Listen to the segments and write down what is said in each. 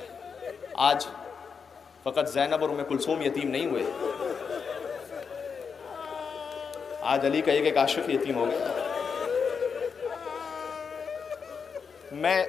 فرمائے۔ آج فقط زینب اور ام کلثوم یتیم نہیں ہوئے۔ آج علی کا ایک ایک عاشق یتیم ہو گیا۔ میں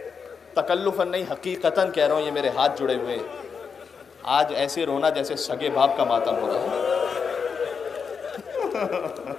تکلفاً نہیں، حقیقتاً کہہ رہا ہوں، یہ میرے ہاتھ جڑے ہوئے آج ایسے رونا جیسے سگے باپ کا ماتم ہو رہا ہے۔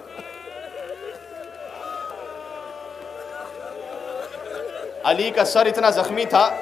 علی کا سر اتنا زخمی تھا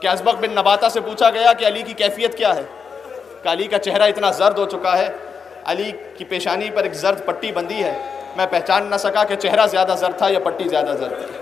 کہ ازبق بن نباتا سے پوچھا گیا کہ علی کی کیفیت کیا ہے۔ کہ علی کا چہرہ اتنا زرد ہو چکا ہے، علی کی پیشانی پر ایک زرد پٹی بندی ہے۔ میں پہچان نہ سکا کہ چہرہ زیادہ زرد تھا یا پٹی زیادہ زرد تھی۔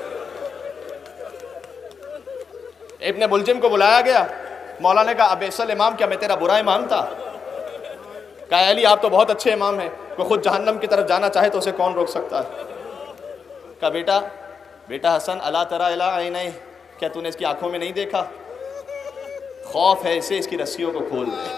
ابن ملجم کو بلایا گیا مولا نے کہا ابیسل امام کیا میں تیرا برا امام تھا؟ کہا، علی آپ تو بہت اچھے امام ہیں، کوئی خود جہنم کی طرف جانا چاہے تو اسے کون روک سکتا ہے؟ کہا، بیٹا بیٹا حسن اللہ ترا اللہ نہیں کیا تو نے اس کی آنکھوں میں نہیں دیکھا؟ خوف ہے اسے اس کی رسیوں کو کھول دے۔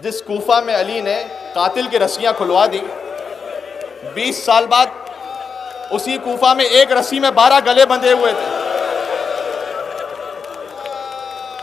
جس کوفہ میں علی نے قاتل کی رسیاں کھلوا دی بیس سال بعد اسی کوفہ میں ایک رسی میں بارہ گلے بندھے ہوئے تھے۔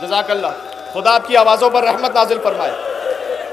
جزاک اللہ۔ خدا آپ کی آوازوں پر رحمت نازل فرمائے۔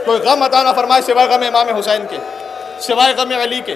کوئی غم عطا نہ فرمائے سوائے غم امام حسین کے، سوائے غم علی کے۔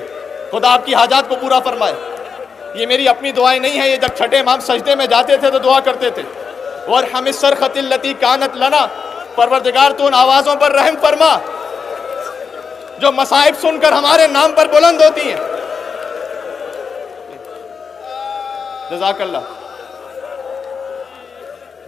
خدا آپ کی حاجات کو پورا فرمائے۔ یہ میری اپنی دعائیں نہیں ہیں یہ جب چھٹے امام سجدے میں جاتے تھے تو دعا کرتے تھے۔ اور ہم سر خط کانت لنا۔ پروردگار، تو ان آوازوں پر رحم فرما۔ جو مصائب سن کر ہمارے نام پر بلند ہوتی ہیں۔ جزاک اللہ۔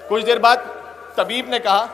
کچھ دیر بعد طبیب نے کہا،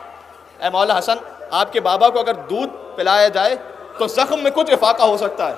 اے مولا حسن، آپ کے بابا کو اگر دودھ پلایا جائے تو زخم میں کچھ افاقہ ہو سکتا ہے۔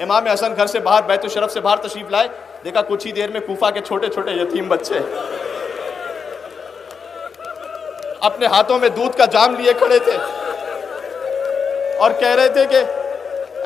امام حسن گھر سے باہر، بیت الشرف سے باہر تشریف لائے۔ دیکھا کچھ ہی دیر میں کوفہ کے چھوٹے چھوٹے یتیم بچے اپنے ہاتھوں میں دودھ کا جام لیے کھڑے تھے اور کہہ رہے تھے کہ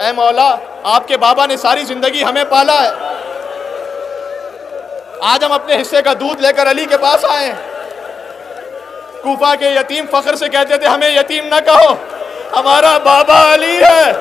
اے مولا، آپ کے بابا نے ساری زندگی ہمیں پالا ہے۔ آج ہم اپنے حصے کا دودھ لے کر علی کے پاس آئے ہیں۔ کوفہ کے یتیم فخر سے کہتے تھے، ہمیں یتیم نہ کہو، ہمارا بابا علی ہے۔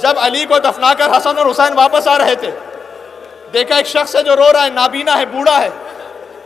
جب علی کو دفنا کر حسن اور حسین واپس آ رہے تھے، دیکھا ایک شخص ہے جو رو رہا ہے، نابینا ہے، بوڑھا ہے۔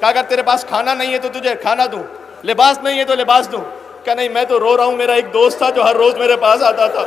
کہا اگر تیرے پاس کھانا نہیں ہے تو تجھے کھانا دوں، لباس نہیں ہے تو لباس دوں۔ کہا نہیں، میں تو رو رہا ہوں، میرا ایک دوست تھا جو ہر روز میرے پاس آتا تھا۔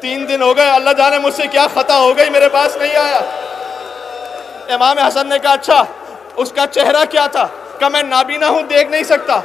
تین دن ہو گئے، اللہ جانے مجھ سے کیا خطا ہو گئی، میرے پاس نہیں آیا۔ امام حسن نے کہا اچھا اس کا چہرہ کیا تھا؟ کہا، میں نابینا ہوں، دیکھ نہیں سکتا۔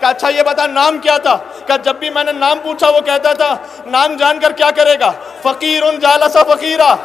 کہا اچھا یہ بتا، نام کیا تھا؟ کہا جب بھی میں نے نام پوچھا، وہ کہتا تھا، نام جان کر کیا کرے گا؟ فقیر ان جالسا فقیرہ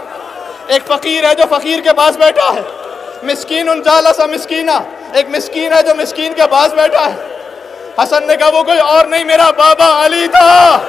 ایک فقیر ہے جو فقیر کے پاس بیٹھا ہے۔ مسکین ان جالسا مسکینہ ایک مسکین ہے جو مسکین کے پاس بیٹھا ہے۔ حسن نے کہا، وہ کوئی اور نہیں، میرا بابا علی تھا۔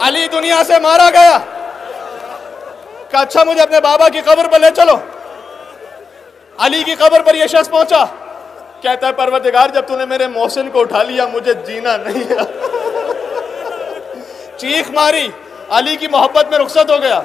علی دنیا سے مارا گیا۔ کہ اچھا مجھے اپنے بابا کی قبر پر لے چلو۔ علی کی قبر پر یہ شخص پہنچا۔ کہتا ہے، پروردگار، جب تو نے میرے محسن کو اٹھا لیا، مجھے جینا نہیں چیخ ماری، علی کی محبت میں رخصت ہو گیا۔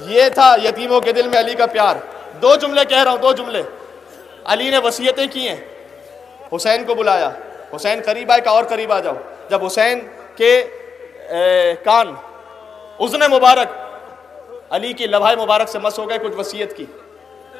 یہ تھا یتیموں کے دل میں علی کا پیار۔ دو جملے کہہ رہا ہوں، دو جملے۔ علی نے وصیتیں کی ہیں۔ حسین کو بلایا۔ حسین قریب آئے، کہ اور قریب آ جاؤ۔ جب حسین کے کان اذن مبارک، علی کی لبھائے مبارک سے مس ہو گئے، کچھ وصیت کی۔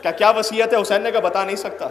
کیا کیا وصیت ہے؟ حسین نے کہا، بتا نہیں سکتا۔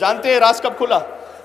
جانتے ہیں راز کب کھلا؟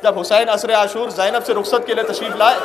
جب حسین عصر عاشور زینب سے رخصت کے لیے تشریف لائے۔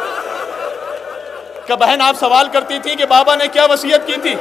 کہ بہن آپ سوال کرتی تھی کہ بابا نے کیا وصیت کی تھی؟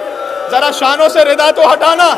ذرا شانوں سے ردا تو ہٹانا۔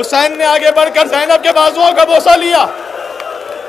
حسین نے آگے بڑھ کر زینب کے بازوؤں کا بوسہ لیا۔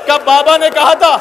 کہ بابا نے کہا تھا،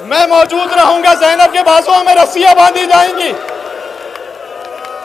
میں موجود رہوں گا، زینب کے بازوؤں میں رسیاں باندھی جائیں گی۔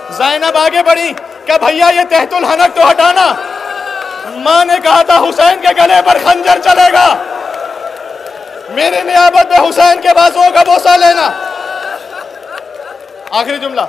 زینب آگے بڑھی کہ بھیا یہ تحت الحنک تو ہٹانا۔ ماں نے کہا تھا حسین کے گلے پر خنجر چلے گا۔ میرے نیابت میں حسین کے بازوؤں کا بوسہ لینا۔ آخری جملہ۔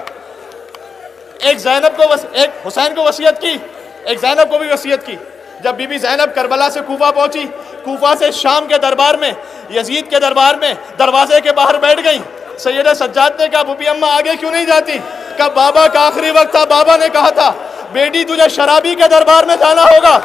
ایک زینب کو وس... ایک حسین کو وصیت کی۔ ایک زینب کو بھی وصیت کی۔ جب بی بی زینب کربلا سے کوفہ پہنچی، کوفہ سے شام کے دربار میں، یزید کے دربار میں دروازے کے باہر بیٹھ گئی سیدہ سجاد نے کہا بوبی اماں آگے کیوں نہیں جاتی؟ کہ بابا کا آخری وقت تھا، بابا نے کہا تھا بیٹی، تجھے شرابی کے دربار میں جانا ہوگا۔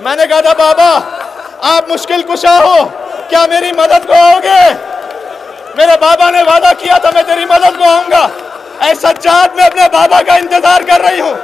میں نے کہا تھا، بابا، آپ مشکل کشا ہو، کیا میری مدد کو آؤ گے؟ بابا نے وعدہ کیا تھا، میں تیری مدد کو آؤں گا۔ اے سجاد میں اپنے بابا کا انتظار کر رہی ہوں۔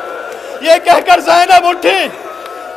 یہ کہہ کر زینب اٹھی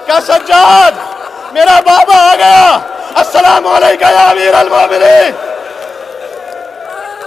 کہ سجاد، میرا بابا آ گیا۔ السلام علیکم یا امیر المومنین۔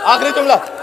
آخری جملہ۔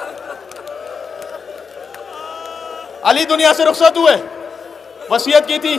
علی دنیا سے رخصت ہوئے۔ وسیعت کی تھی،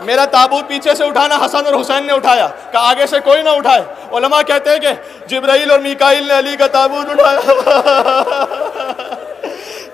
میرا تابوت پیچھے سے اٹھانا حسن اور حسین نے اٹھایا، کہ آگے سے کوئی نہ اٹھائے۔ علماء کہتے ہیں کہ جبرائیل اور میکائیل نے علی کا تابوت اٹھایا۔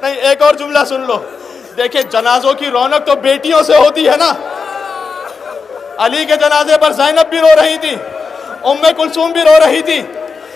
نہیں، ایک اور جملہ سن لو۔ دیکھیں، جنازوں کی رونق تو بیٹیوں سے ہوتی ہے نا۔ علی کے جنازے پر زینب بھی رو رہی تھی، ام کلثوم بھی رو رہی تھی۔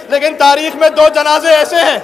لیکن تاریخ میں دو جنازے ایسے ہیں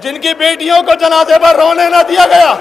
جن کی بیٹیوں کو جنازے پر رونے نہ دیا گیا۔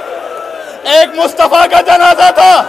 ایک مصطفیٰ کا جنازہ تھا۔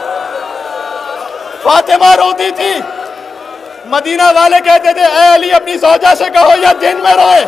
فاطمہ روتی تھی۔ مدینہ والے کہتے تھے، اے علی، اپنی زوجہ سے کہو یا دن میں روئے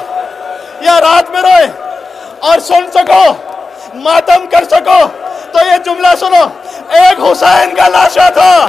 یا رات میں روئے اور سن سکو، ماتم کر سکو۔ تو یہ جملہ سنو، ایک حسین کا لاشا تھا۔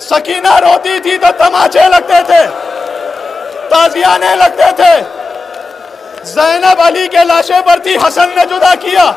سکینہ روتی تھی تو تماچے لگتے تھے، تازیانے لگتے تھے۔ زینب علی کے لاشے پر تھی حسن نے جدا کیا،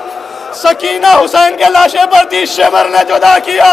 سکینہ حسین کے لاشے پر تھی شمر نے جدا کیا۔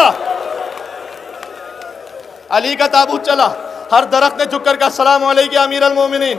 علی کا تابوت چلا، ہر درخت نے جھک کر کہا السلام علیکم امیر المومنین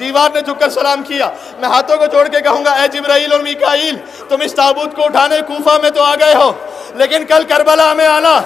دیوار نے جھک کر سلام کیا۔ میں ہاتھوں کو جوڑ کے کہوں گا، اے جبرائیل اور میکائیل، تم اس تابوت کو اٹھانے کوفہ میں تو آ گئے ہو، لیکن کل کربلا میں آنا۔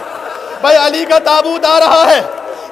بھائی، علی کا تابوت آ رہا ہے،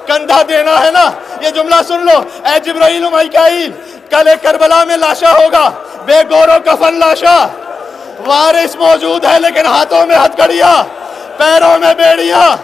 کندھا دینا ہے نا، یہ جملہ سن لو۔ اے جبرائیل و میکائیل کل کربلا میں لاشا ہوگا۔ بے گور و کفن لاشا وارث موجود ہے لیکن ہاتھوں میں ہتھ پیروں میں بیڑیاں۔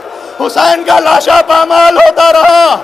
حسین کا لاشا پامال ہوتا رہا۔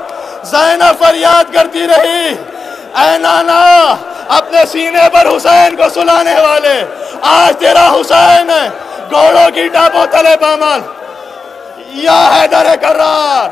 زینب فریاد کرتی رہی۔ اے نانا، اپنے سینے پر حسین کو سلانے والے، آج تیرا حسین ہے گوڑوں کی ڈابوں تلے پامال۔ یا حیدر کرار۔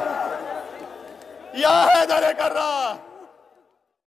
یا حیدر کرار۔